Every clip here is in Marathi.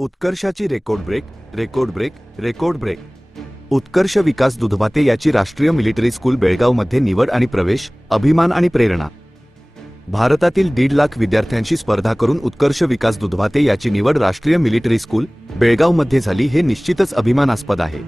उत्कर्षाची record break record break record break. Utkarsh Vikas Dudhbhate याची राष्ट्रीय मिलिटरी स्कूल बेळगावमध्ये निवड आणि प्रवेश अभिमान आणि प्रेरणा. भारतातील दीड लाख विद्यार्थ्यांशी स्पर्धा करून उत्कर्ष विकास दुधभाते याची निवड राष्ट्रीय मिलिटरी स्कूल बेळगावमध्ये झाली हे निश्चितच अभिमानास्पद आहे.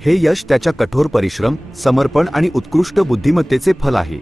हे यश त्याच्या कठोर परिश्रम समर्पण आणि उत्कृष्ट बुद्धिमत्तेचे फल आहे.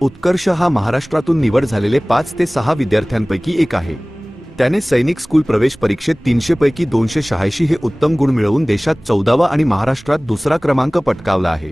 उत्कर्ष हा महाराष्ट्रातून निवड झालेले पाच ते सहा विद्यार्थ्यांपैकी एक आहे. त्याने सैनिक स्कूल प्रवेश परीक्षेत तीनशे पैकी दोनशे शहाऐंशी हे उत्तम गुण मिळवून देशात चौदावा आणि महाराष्ट्रात दुसरा क्रमांक पटकावला आहे.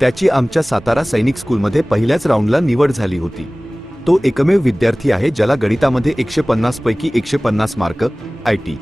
त्याची आमच्या सातारा सैनिक स्कूलमध्ये पहिल्याच राऊंडला निवड झाली होती. तो एकमेव विद्यार्थी आहे ज्याला गणितामध्ये एकशे पन्नास पैकी एकशे पन्नास मार्क आय टी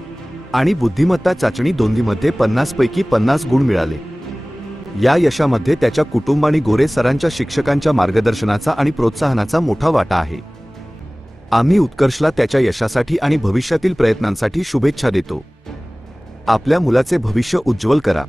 आणि बुद्धिमत्ता चाचणी दोन्हीमध्ये पन्नास पैकी पन्नास गुण मिळाले. या यशामध्ये त्याच्या कुटुंब आणि गोरे सरांच्या शिक्षकांच्या मार्गदर्शनाचा आणि प्रोत्साहनाचा मोठा वाटा आहे. आम्ही उत्कर्षला त्याच्या यशासाठी आणि भविष्यातील प्रयत्नांसाठी शुभेच्छा देतो. आपल्या मुलाचे भविष्य उज्ज्वल करा.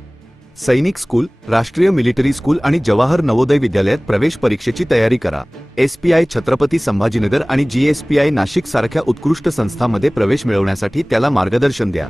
सैनिक स्कूल राष्ट्रीय मिलिटरी स्कूल आणि जवाहर नवोदय विद्यालयात प्रवेश परीक्षेची तयारी करा. एसपीआय छत्रपती संभाजीनगर आणि जीएसपीआय नाशिक सारख्या उत्कृष्ट संस्थांमध्ये प्रवेश मिळवण्यासाठी त्याला मार्गदर्शन द्या.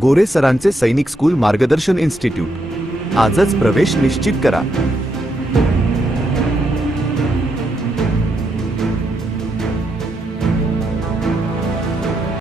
गोरे सरांचे सैनिक स्कूल मार्गदर्शन इन्स्टिट्यूट. आजच प्रवेश निश्चित करा.